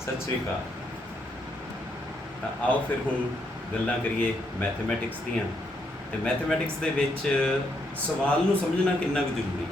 ਸਤਿ ਸ਼੍ਰੀ ਅਕਾਲ। ਤਾਂ ਆਓ ਫਿਰ ਹੁਣ ਗੱਲਾਂ ਕਰੀਏ ਮੈਥਮੈਟਿਕਸ ਦੀਆਂ। ਤੇ ਮੈਥਮੈਟਿਕਸ ਦੇ ਵਿੱਚ ਸਵਾਲ ਨੂੰ ਸਮਝਣਾ ਕਿੰਨਾ ਕੁ ਜ਼ਰੂਰੀ ਹੈ?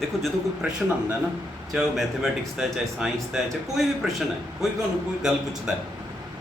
ਦੇਖੋ, ਜਦੋਂ ਕੋਈ ਪ੍ਰਸ਼ਨ ਆਉਂਦਾ ਨਾ, ਚਾਹੇ ਉਹ ਮੈਥਮੈਟਿਕਸ ਦਾ ਚਾਹੇ ਸਾਇੰਸ ਦਾ ਚਾਹੇ ਕੋਈ ਵੀ ਪ੍ਰਸ਼ਨ ਹੈ, ਕੋਈ ਤੁਹਾਨੂੰ ਕੋਈ ਗੱਲ ਪੁੱਛਦਾ ਹੈ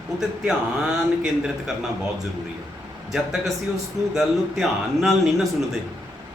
ਉਹ ਤੇ ਧਿਆਨ ਕੇਂਦਰਿਤ ਕਰਨਾ ਬਹੁਤ ਜ਼ਰੂਰੀ ਹੈ। ਜਦ ਤੱਕ ਅਸੀਂ ਉਸ ਨੂੰ ਗੱਲ ਨੂੰ ਧਿਆਨ ਨਾਲ ਨਹੀਂ ਨਾ ਸੁਣਦੇ,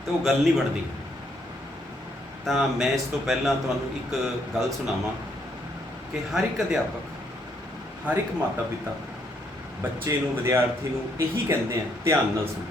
ਤੇ ਉਹ ਗੱਲ ਨਹੀਂ ਬਣਦੀ ਤਾਂ ਮੈਂ ਇਸ ਤੋਂ ਪਹਿਲਾਂ ਤੁਹਾਨੂੰ ਇੱਕ ਗੱਲ ਸੁਣਾਵਾਂ। ਕਿ ਹਰ ਇੱਕ ਅਧਿਆਪਕ, ਹਰ ਇੱਕ ਮਾਤਾ ਪਿਤਾ ਬੱਚੇ ਨੂੰ, ਵਿਦਿਆਰਥੀ ਨੂੰ ਇਹੀ ਕਹਿੰਦੇ ਆ, ਧਿਆਨ ਨਾਲ ਸੁਣ।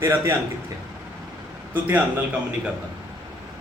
ਤੇਰਾ ਧਿਆਨ ਕਿੱਥੇ ਹੈ ਤੂੰ ਧਿਆਨ ਨਾਲ ਕੰਮ ਨਹੀਂ ਕਰਦਾ।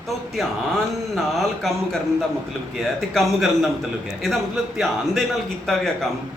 ਤਾਂ ਉਹ ਧਿਆਨ ਨਾਲ ਕੰਮ ਕਰਨ ਦਾ ਮਤਲਬ ਕੀ ਹੈ ਤੇ ਕੰਮ ਕਰਨ ਦਾ ਮਤਲਬ ਕੀ ਹੈ? ਇਹਦਾ ਮਤਲਬ ਧਿਆਨ ਦੇ ਨਾਲ ਕੀਤਾ ਗਿਆ ਕੰਮ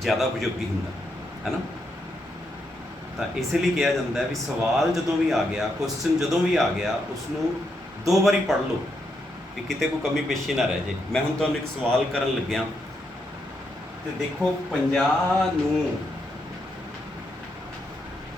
ਜ਼ਿਆਦਾ ਉਪਯੋਗੀ ਹੁੰਦਾ ਹੈ ਨਾ ਤਾਂ ਇਸ ਲਈ ਕਿਹਾ ਜਾਂਦਾ ਹੈ ਵੀ ਸਵਾਲ ਜਦੋਂ ਵੀ ਆ ਗਿਆ ਕੁਐਸਚਨ ਜਦੋਂ ਵੀ ਆ ਗਿਆ ਉਸ ਨੂੰ ਦੋ ਵਾਰੀ ਪੜ੍ਹ ਲਓ। ਕਿ ਕਿਤੇ ਕੋਈ ਕਮੀ ਪੇਸ਼ੀ ਨਾ ਰਹਿ ਜੇ। ਮੈਂ ਹੁਣ ਤੁਹਾਨੂੰ ਇੱਕ ਸਵਾਲ ਕਰਨ ਲੱਗਿਆ। ਤੇ ਦੇਖੋ 50 ਨੂੰ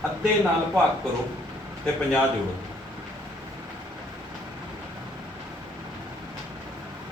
ਅੱਧੇ ਨਾਲ ਭਾਗ ਕਰੋ ਤੇ 50 ਜੋੜੋ।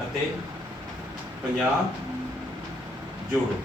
ਅਤੇ 50 ਜੋੜੋ।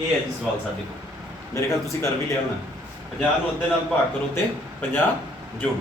ਇਹ ਹੈ ਜੀ ਸਵਾਲ ਸਾਡੇ ਕੋਲ। ਮੇਰੇ ਖਿਆਲ ਤੁਸੀਂ ਕਰ ਵੀ ਲਿਆ ਹੋਣਾ। 50 ਨੂੰ ਅੱਧੇ ਨਾਲ ਭਾਗ ਕਰੋ ਤੇ 50 ਜੋੜੋ।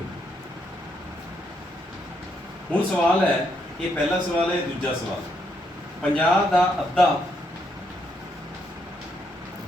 ਹੁਣ ਸਵਾਲ ਹੈ, ਇਹ ਪਹਿਲਾ ਸਵਾਲ ਹੈ ਦੂਜਾ ਸਵਾਲ 50 ਦਾ ਅੱਧਾ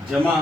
ਜਮਾ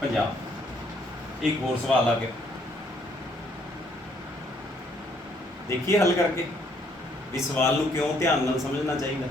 50 ਇੱਕ ਹੋਰ ਸਵਾਲ ਆ ਗਿਆ। ਦੇਖੀਏ ਹੱਲ ਕਰਕੇ ਇਸ ਸਵਾਲ ਨੂੰ ਕਿਉਂ ਧਿਆਨ ਨਾਲ ਸਮਝਣਾ ਚਾਹੀਦਾ।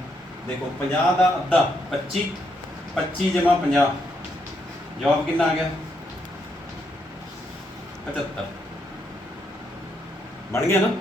ਦੇਖੋ 50 ਦਾ ਅੱਧਾ 25 25 ਜਮਾ 50 ਜਵਾਬ ਕਿੰਨਾ ਆ ਗਿਆ? 75 ਬਣ ਗਿਆ ਨਾ?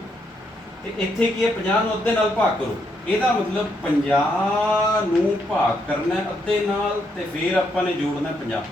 ਤੇ ਇੱਥੇ ਕੀ ਹੈ? 50 ਨੂੰ ਅੱਧੇ ਨਾਲ ਭਾਗ ਕਰੋ। ਇਹਦਾ ਮਤਲਬ 50 ਨੂੰ ਭਾਗ ਕਰਨਾ ਹੈ ਅੱਧੇ ਨਾਲ ਤੇ ਫਿਰ ਆਪਾਂ ਨੇ ਜੋੜਨਾ 50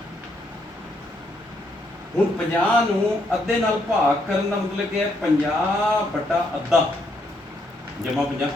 ਹੁਣ 50 ਨੂੰ ਅੱਧੇ ਨਾਲ ਭਾਗ ਕਰਨ ਦਾ ਮਤਲਬ ਕੀ ਹੈ? 50 ਬਟਾ ਅੱਧਾ। ਜਮਾ 50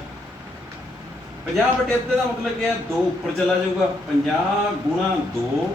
50 ਬਟੇ ਅੱਧੇ ਦਾ ਮਤਲਬ ਕੀ ਹੈ? 2 ਉੱਪਰ ਚਲਾ ਜਾਊਗਾ। 50 ਗੁਣਾ 2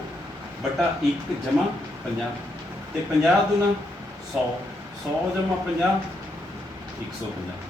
ਬਟਾ 1 ਜਮਾ 50 ਤੇ 50 ਦੁਨਾ 100 100 ਜਮਾ 50 150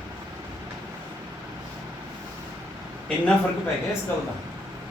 ਇੰਨਾ ਫ਼ਰਕ ਪੈ ਗਿਆ ਇਸ ਗੱਲ ਦਾ।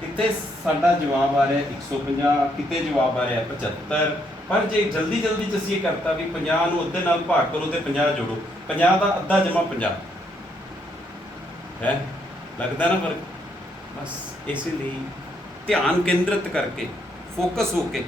ਕਿਤੇ ਸਾਡਾ ਜਵਾਬ ਆ ਰਿਹਾ 150 ਕਿਤੇ ਜਵਾਬ ਆ ਰਿਹਾ 75 ਪਰ ਜੇ ਜਲਦੀ ਜਲਦੀ ਚ ਅਸੀਂ ਇਹ ਕਰਤਾ ਵੀ 50 ਨੂੰ ਅੱਧੇ ਨਾਲ ਭਾਗ ਕਰੋ ਤੇ 50 ਜੋੜੋ 50 ਦਾ ਅੱਧਾ ਜਮਾ 50 ਹੈ? ਲੱਗਦਾ ਨਾ ਫ਼ਰਕ? ਬਸ ਇਸ ਲਈ ਧਿਆਨ ਕੇਂਦਰਿਤ ਕਰਕੇ, ਫੋਕਸ ਹੋ ਕੇ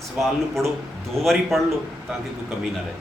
ਸਵਾਲ ਨੂੰ ਪੜੋ ਦੋ ਵਾਰੀ ਪੜ ਲਓ ਤਾਂ ਕਿ ਕੋਈ ਕਮੀ ਨਾ ਰਹੇ।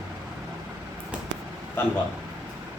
ਧੰਨਵਾਦ।